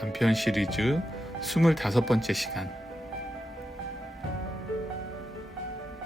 단편 시리즈 25번째 시간.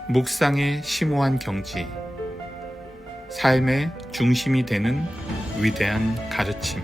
묵상의 심오한 경지 삶의 중심이 되는 위대한 가르침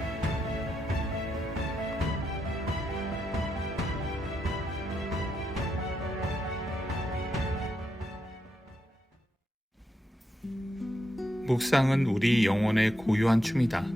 묵상은 우리 영혼의 고유한 춤이다.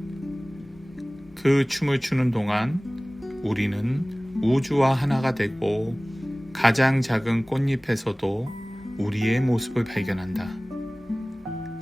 그 춤을 추는 동안 우리는 우주와 하나가 되고 가장 작은 꽃잎에서도 우리의 모습을 발견한다.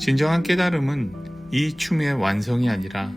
진정한 깨달음은 이 춤의 완성이 아니라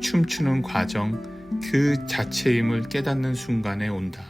춤추는 과정 그 자체임을 깨닫는 순간에 온다.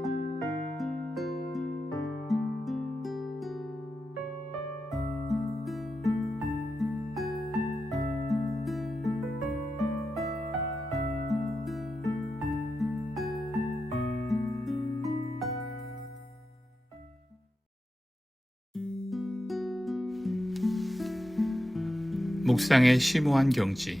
묵상의 심오한 경지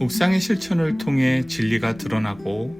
묵상의 실천을 통해 진리가 드러나고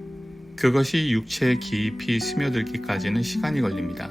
그것이 육체에 깊이 스며들기까지는 시간이 걸립니다.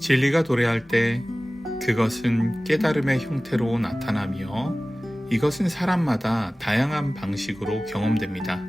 진리가 도래할 때 그것은 깨달음의 형태로 나타나며 이것은 사람마다 다양한 방식으로 경험됩니다.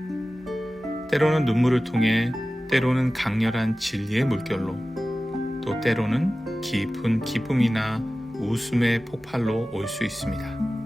때로는 눈물을 통해 때로는 강렬한 진리의 물결로 또 때로는 깊은 기쁨이나 웃음의 폭발로 올 수 있습니다.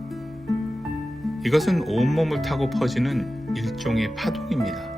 이것은 온몸을 타고 퍼지는 일종의 파동입니다.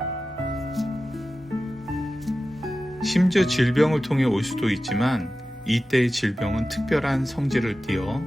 심지어 질병을 통해 올 수도 있지만 이때의 질병은 특별한 성질을 띠어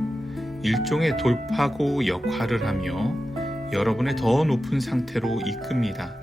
일종의 돌파구 역할을 하며 여러분의 더 높은 상태로 이끕니다.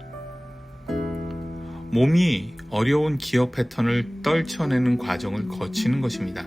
몸이 어려운 기억 패턴을 떨쳐내는 과정을 거치는 것입니다.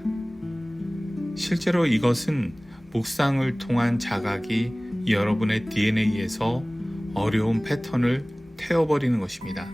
실제로 이것은 묵상을 통한 자각이 여러분의 DNA에서 어려운 패턴을 태워버리는 것입니다.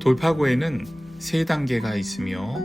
돌파구에는 세 단계가 있으며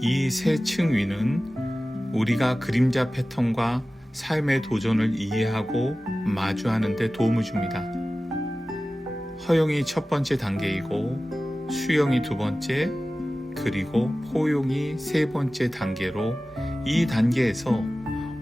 이 세 층 위는 우리가 그림자 패턴과 삶의 도전을 이해하고 마주하는 데 도움을 줍니다. 허용이 첫 번째 단계이고 수용이 두 번째 그리고 포용이 세 번째 단계로 이 단계에서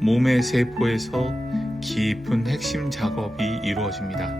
몸의 세포에서 깊은 핵심 작업이 이루어집니다.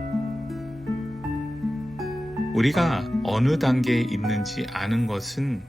우리가 어느 단계에 있는지 아는 것은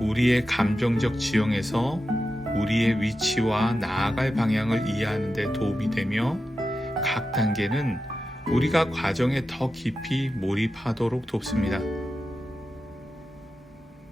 우리의 감정적 지형에서 우리의 위치와 나아갈 방향을 이해하는 데 도움이 되며 각 단계는 우리가 과정에 더 깊이 몰입하도록 돕습니다.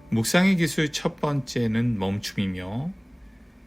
묵상의 기술 첫 번째는 멈춤이며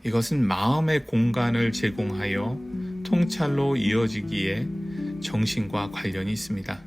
이것은 마음의 공간을 제공하여 통찰로 이어지기에 정신과 관련이 있습니다.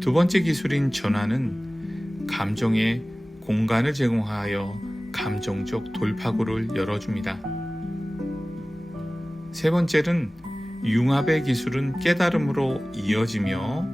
두 번째 기술인 전환은 감정의 공간을 제공하여 감정적 돌파구를 열어줍니다. 세 번째는 융합의 기술은 깨달음으로 이어지며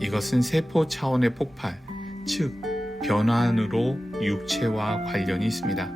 이것은 세포 차원의 폭발, 즉 변환으로 육체와 관련이 있습니다.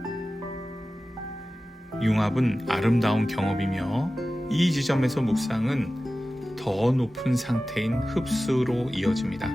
융합은 아름다운 경험이며 이 지점에서 묵상은 더 높은 상태인 흡수로 이어집니다.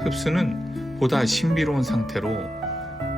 흡수는 보다 신비로운 상태로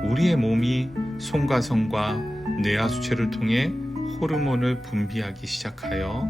우리의 몸이 송가성과 뇌하수체를 통해 호르몬을 분비하기 시작하여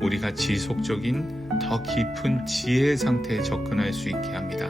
우리가 지속적인 더 깊은 지혜의 상태에 접근할 수 있게 합니다.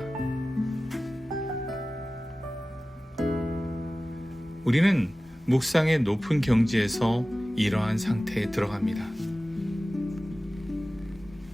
우리는 묵상의 높은 경지에서 이러한 상태에 들어갑니다.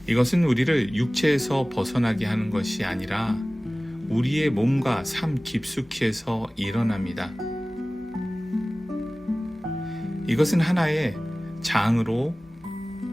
이것은 우리를 육체에서 벗어나게 하는 것이 아니라 우리의 몸과 삶 깊숙이에서 일어납니다. 이것은 하나의 장으로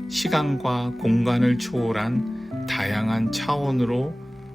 시간과 공간을 초월한 다양한 차원으로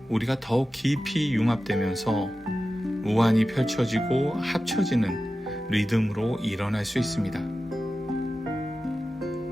우리가 더욱 깊이 융합되면서 무한히 펼쳐지고 합쳐지는 리듬으로 일어날 수 있습니다.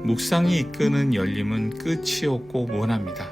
묵상이 이끄는 열림은 끝이 없고 무한합니다.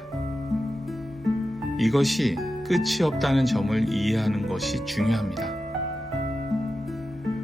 이것이 끝이 없다는 점을 이해하는 것이 중요합니다.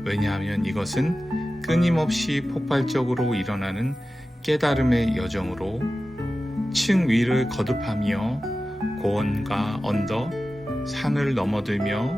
왜냐하면 이것은 끊임없이 폭발적으로 일어나는 깨달음의 여정으로 층 위를 거듭하며 고원과 언덕, 산을 넘어들며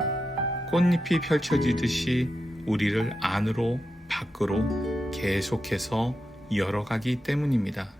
꽃잎이 펼쳐지듯이 우리를 안으로 밖으로 계속해서 열어가기 때문입니다.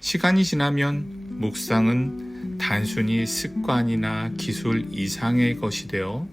시간이 지나면 묵상은 단순히 습관이나 기술 이상의 것이 되어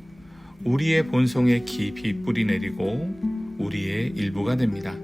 우리의 본성에 깊이 뿌리내리고 우리의 일부가 됩니다.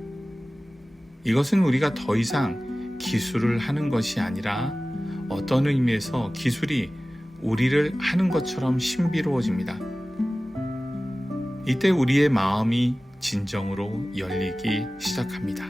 이것은 우리가 더 이상 기술을 하는 것이 아니라 어떤 의미에서 기술이 우리를 하는 것처럼 신비로워집니다. 이때 우리의 마음이 진정으로 열리기 시작합니다.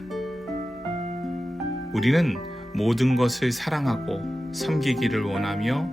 우리는 모든 것을 사랑하고 섬기기를 원하며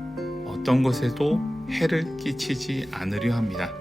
어떤 것에도 해를 끼치지 않으려 합니다.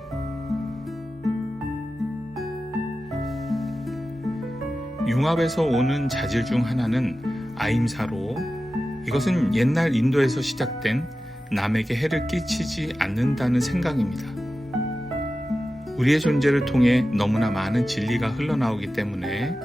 융합에서 오는 자질 중 하나는 아임사로 이것은 옛날 인도에서 시작된 남에게 해를 끼치지 않는다는 생각입니다. 우리의 존재를 통해 너무나 많은 진리가 흘러나오기 때문에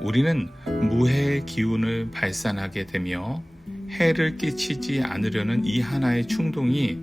우리는 무해의 기운을 발산하게 되며 해를 끼치지 않으려는 이 하나의 충동이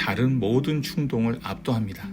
다른 모든 충동을 압도합니다.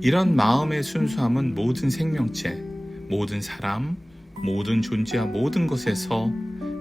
이런 마음의 순수함은 모든 생명체, 모든 사람, 모든 존재와 모든 것에서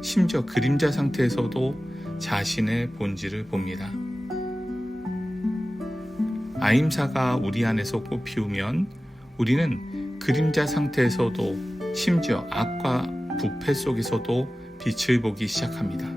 심지어 그림자 상태에서도 자신의 본질을 봅니다. 아임사가 우리 안에서 꽃피우면 우리는 그림자 상태에서도 심지어 악과 부패 속에서도 빛을 보기 시작합니다.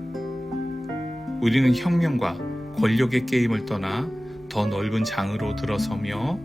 우리는 혁명과 권력의 게임을 떠나 더 넓은 장으로 들어서며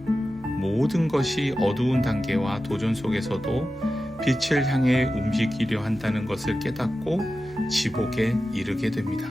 모든 것이 어두운 단계와 도전 속에서도 빛을 향해 움직이려 한다는 것을 깨닫고 지복에 이르게 됩니다.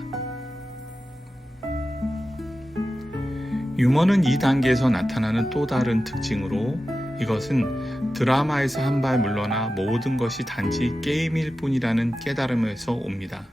유머는 이 단계에서 나타나는 또 다른 특징으로 이것은 드라마에서 한 발 물러나 모든 것이 단지 게임일 뿐이라는 깨달음에서 옵니다.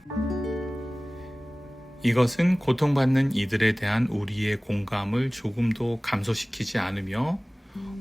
이것은 고통받는 이들에 대한 우리의 공감을 조금도 감소시키지 않으며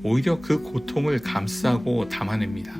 오히려 그 고통을 감싸고 담아냅니다.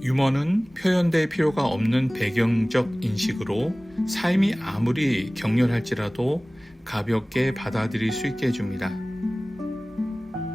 유머는 표현될 필요가 없는 배경적 인식으로 삶이 아무리 격렬할지라도 가볍게 받아들일 수 있게 해줍니다.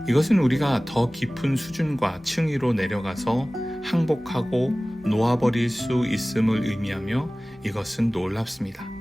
이것은 우리가 더 깊은 수준과 층위로 내려가서 항복하고 놓아버릴 수 있음을 의미하며 이것은 놀랍습니다.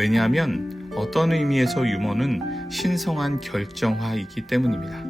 왜냐하면 어떤 의미에서 유머는 신성한 결정화이기 때문입니다.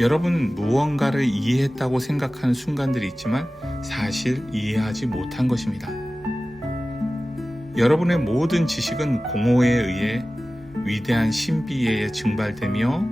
여러분은 무언가를 이해했다고 생각하는 순간들이 있지만 사실 이해하지 못한 것입니다. 여러분의 모든 지식은 공허에 의해 위대한 신비에 증발되며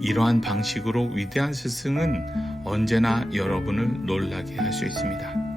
이러한 방식으로 위대한 스승은 언제나 여러분을 놀라게 할 수 있습니다.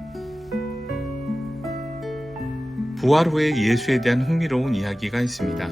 부활 후에 예수에 대한 흥미로운 이야기가 있습니다.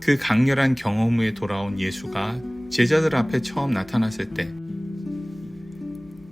그 강렬한 경험 후에 돌아온 예수가 제자들 앞에 처음 나타났을 때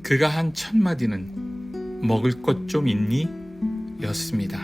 그가 한 첫 마디는 먹을 것 좀 있니? 였습니다.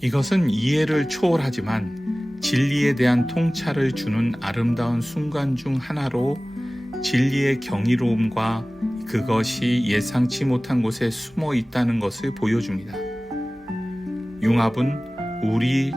이것은 이해를 초월하지만 진리에 대한 통찰을 주는 아름다운 순간 중 하나로 진리의 경이로움과 그것이 예상치 못한 곳에 숨어 있다는 것을 보여줍니다. 융합은 우리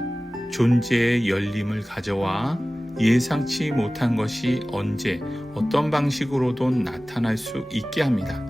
존재의 열림을 가져와 예상치 못한 것이 언제 어떤 방식으로도 나타날 수 있게 합니다.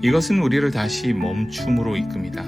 이것은 우리를 다시 멈춤으로 이끕니다.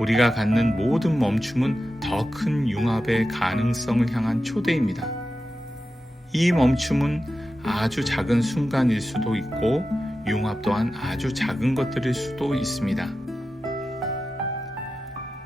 우리가 갖는 모든 멈춤은 더 큰 융합의 가능성을 향한 초대입니다. 이 멈춤은 아주 작은 순간일 수도 있고 융합 또한 아주 작은 것들일 수도 있습니다.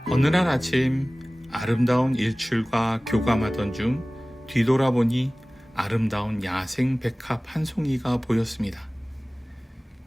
어느 날 아침 아름다운 일출과 교감하던 중 뒤돌아보니 아름다운 야생 백합 한 송이가 보였습니다.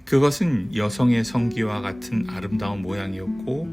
그것은 여성의 성기와 같은 아름다운 모양이었고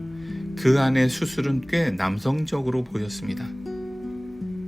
그 안의 수술은 꽤 남성적으로 보였습니다.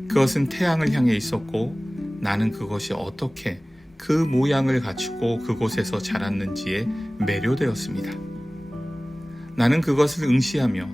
그것은 태양을 향해 있었고 나는 그것이 어떻게 그 모양을 갖추고 그곳에서 자랐는지에 매료되었습니다. 나는 그것을 응시하며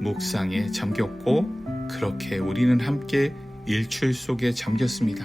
묵상에 잠겼고 그렇게 우리는 함께 일출 속에 잠겼습니다.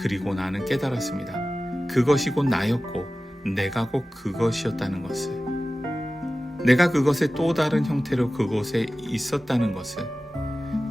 그리고 나는 깨달았습니다. 그것이 곧 나였고 내가 곧 그것이었다는 것을. 내가 그것의 또 다른 형태로 그곳에 있었다는 것을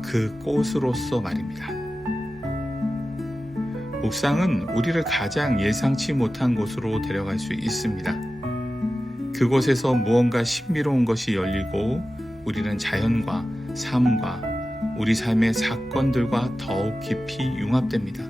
그 꽃으로서 말입니다. 묵상은 우리를 가장 예상치 못한 곳으로 데려갈 수 있습니다. 그곳에서 무언가 신비로운 것이 열리고 우리는 자연과 삶과 우리 삶의 사건들과 더욱 깊이 융합됩니다.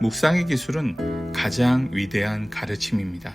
묵상의 기술은 가장 위대한 가르침입니다.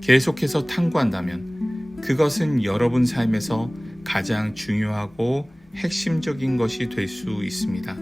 계속해서 탐구한다면 그것은 여러분 삶에서 가장 중요하고 핵심적인 것이 될 수 있습니다.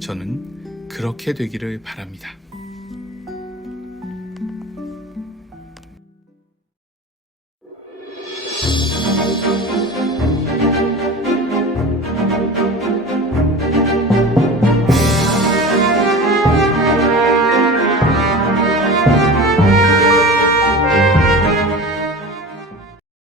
저는 그렇게 되기를 바랍니다.